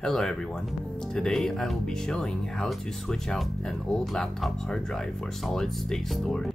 Hello everyone. Today I will be showing how to switch out an old laptop hard drive for solid state storage.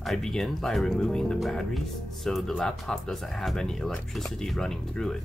I begin by removing the batteries so the laptop doesn't have any electricity running through it.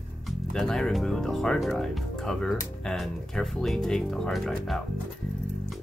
Then I remove the hard drive cover and carefully take the hard drive out.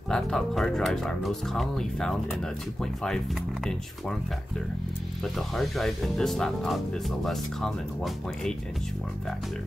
Laptop hard drives are most commonly found in a 2.5 inch form factor, but the hard drive in this laptop is a less common 1.8 inch form factor.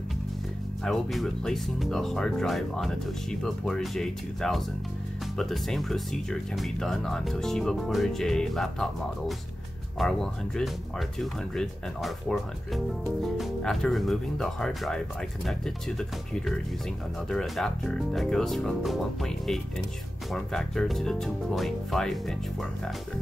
I will be replacing the hard drive on a Toshiba Portege 2000, but the same procedure can be done on Toshiba Portege laptop models R100, R200, and R400. After removing the hard drive, I connect it to the computer using another adapter that goes from the 1.8 inch form factor to the 2.5 inch form factor.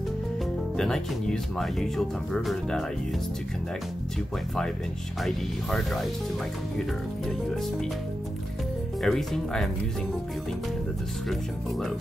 Then I can use my usual converter that I use to connect 2.5 inch IDE hard drives to my computer via USB. Everything I am using will be linked in the description below.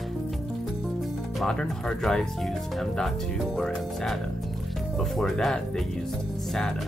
Modern hard drives use M.2 or mSATA. Before that, they used SATA.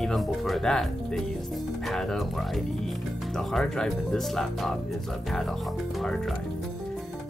Even before that, they used PATA or IDE. The hard drive in this laptop is a PATA hard drive.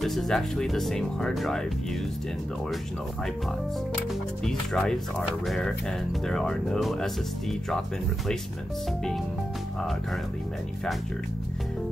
This is actually the same hard drive used in the original iPods. These drives are rare and there are no SSD drop-in replacements being uh, currently manufactured.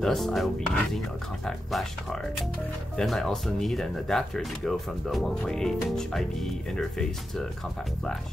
Thus, I will be using a compact flash card. Then I also need an adapter to go from the 1.8 inch IDE interface to compact flash.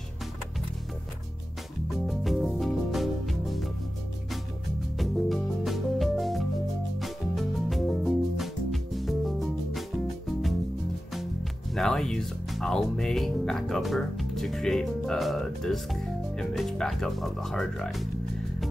Now I use AOMEI Backupper to create a disk image backup of the hard drive.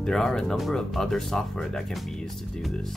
There are a number of other software that can be used to do this.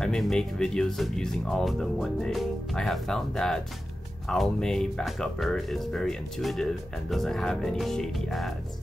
I may make videos of using all of them one day. I have found that AOMEI Backupper is very intuitive and doesn't have any shady ads.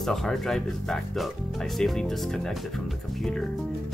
Once the hard drive is backed up, I safely disconnect it from the computer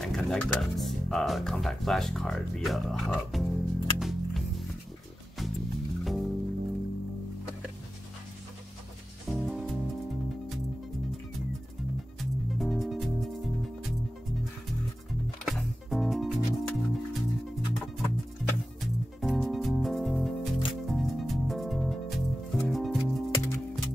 and connect a uh, compact flash card via a hub.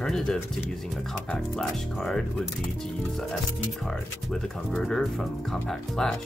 Alternative to using a compact flash card would be to use a SD card with a converter from compact flash.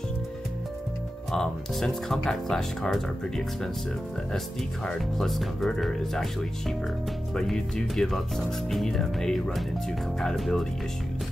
Um, since compact flash cards are pretty expensive, the SD card plus converter is actually cheaper, but you do give up some speed and may run into compatibility issues.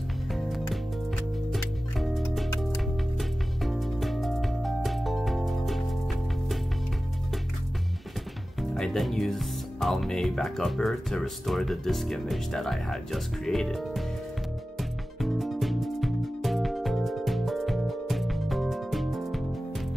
Use AOMEI Backupper to restore the disk image that I had just created.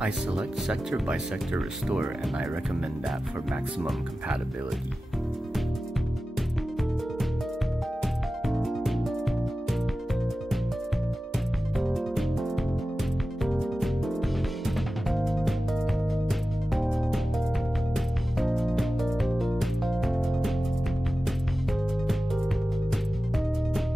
I select sector by sector restore and I recommend that for maximum compatibility.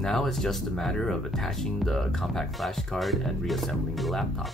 Now it's just a matter of attaching the compact flash card and reassembling the laptop.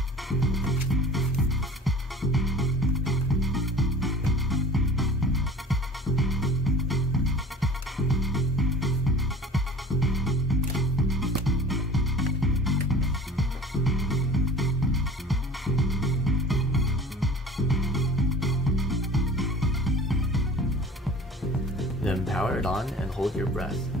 Then power it on and hold your breath.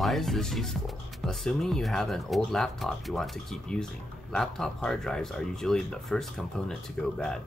Why is this useful? Assuming you have an old laptop you want to keep using, laptop hard drives are usually the first component to go bad.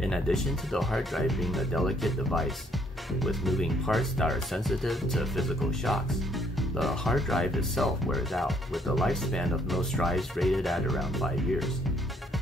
In addition to the hard drive being a delicate device, with moving parts that are sensitive to physical shocks, the hard drive itself wears out, with the lifespan of most drives rated at around 5 years.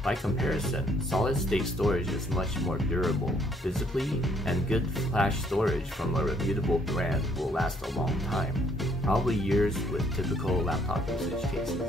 By comparison, solid-state storage is much more durable physically, and good flash storage from a reputable brand will last a long time, probably years with typical laptop usage cases.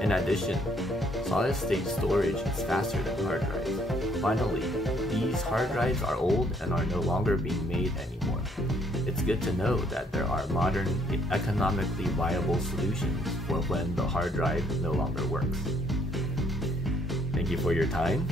In addition, solid-state storage is faster than hard drives. Finally, these hard drives are old and are no longer being made anymore. It's good to know that there are modern, economically viable solutions for when the hard drive no longer works. Thank you for your time.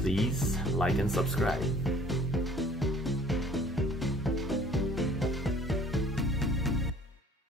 Please like and subscribe.